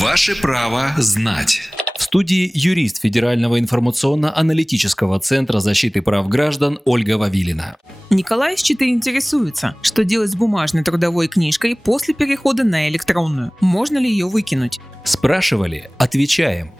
Ваше право знать. В студии юрист Федерального информационно-аналитического центра защиты прав граждан Ольга Вавилина. Николай 4 интересуется, что делать с бумажной трудовой книжкой после перехода на электронную. Можно ли ее выкинуть? Спрашивали? Отвечаем.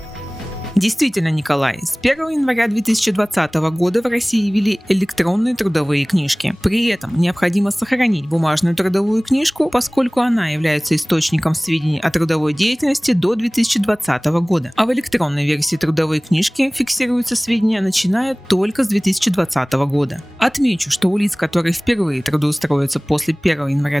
Действительно, Николай, с 1 января 2020 года в России ввели электронные трудовые книжки. При этом необходимо сохранить бумажную трудовую книжку, поскольку она является источником сведений о трудовой деятельности до 2020 года. А в электронной версии трудовой книжки фиксируются сведения, начиная только с 2020 года. Отмечу, что у лиц, которые впервые трудоустроятся после 1 января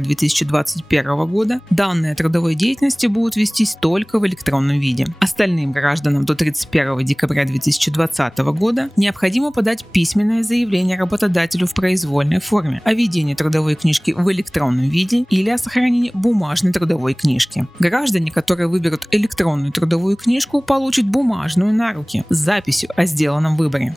2021 года, данные о трудовой деятельности будут вестись только в электронном виде. Остальным гражданам до 30 31 декабря 2020 года необходимо подать письменное заявление работодателю в произвольной форме о ведении трудовой книжки в электронном виде или о сохранении бумажной трудовой книжки. Граждане, которые выберут электронную трудовую книжку, получат бумажную на руки с записью о сделанном выборе.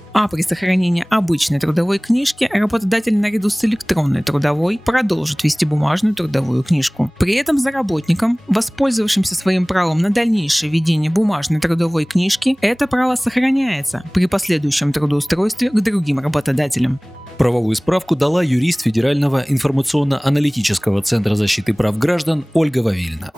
А при сохранении обычной трудовой книжки работодатель наряду с электронной трудовой продолжит вести бумажную трудовую книжку. При этом за работником, воспользовавшимся своим правом на дальнейшее ведение бумажной трудовой книжки, это право сохраняется при последующем трудоустройстве к другим работодателям. Правовую справку дала юрист Федерального информационно-аналитического центра защиты прав граждан Ольга Вавильна.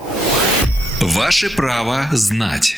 Ваше право знать.